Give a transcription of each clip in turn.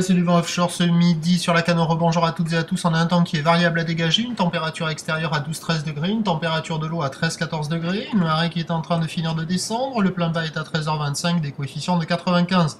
c'est du vent offshore ce midi sur la canon. Bonjour à toutes et à tous. On a un temps qui est variable à dégager, une température extérieure à 12-13 degrés, une température de l'eau à 13-14 degrés, une marée qui est en train de finir de descendre. Le plein bas est à 13h25, des coefficients de 95.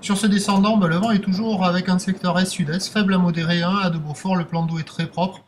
Sur ce descendant, ben, le vent est toujours avec un secteur est-sud-est, faible à modéré 1 à de Beaufort. Le plan d'eau est très propre.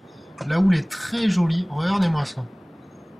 La houle est très jolie. Regardez-moi ça.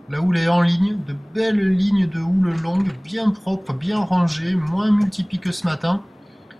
La houle est en ligne, de belles lignes de houle longues, bien propres, bien rangées, moins multipliées que ce matin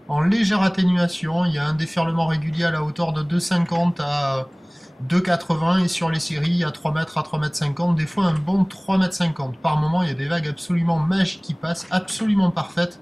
en légère atténuation. Il y a un déferlement régulier à la hauteur de 2,50 à 2,80 et sur les séries à 3 mètres à 3 mètres 50, des fois un bon 3 mètres 50. Par moment, il y a des vagues absolument magiques qui passent, absolument parfaites.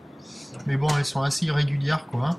Mais bon, elles sont assez irrégulières quoi. Hein.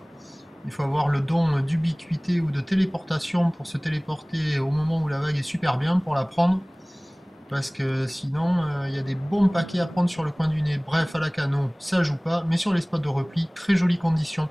Il faut avoir le don d'ubiquité ou de téléportation pour se téléporter au moment où la vague est super bien pour la prendre. Parce que sinon, euh, il y a des bons paquets à prendre sur le coin du nez. Bref, à la canon, ça joue pas. Mais sur les spots de repli, très jolies conditions.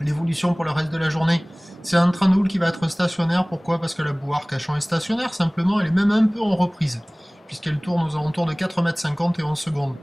L'évolution pour le reste de la journée, c'est un train de houle qui va être stationnaire. Pourquoi? Parce que la bouard cachant est stationnaire, simplement, elle est même un peu en reprise. Puisqu'elle tourne aux alentours de 4,50 m et 11 secondes.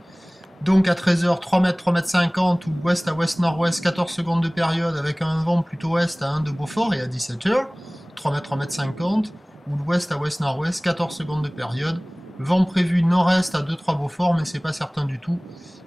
Donc à 13h, 3 m, 3 m 50 ou ouest à ouest-nord-ouest, 14 secondes de période avec un vent plutôt ouest à 1 de Beaufort et à 17h, 3 m, 3 m 50 ou l'ouest à ouest-nord-ouest, 14 secondes de période. Vent prévu nord-est à 2-3 Beaufort, mais c'est pas certain du tout.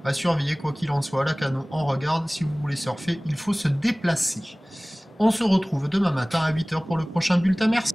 À surveiller, quoi qu'il en soit, la canon, on regarde. Si vous voulez surfer, il faut se déplacer. On se retrouve demain matin à 8h pour le prochain bulletin. Merci.